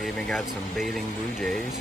We even got some bathing blue jays.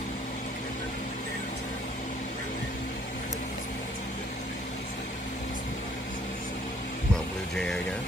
Well, blue jay, I guess.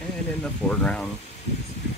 And in the foreground,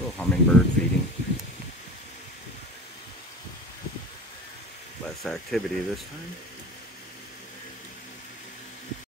little hummingbird feeding. Less activity this time.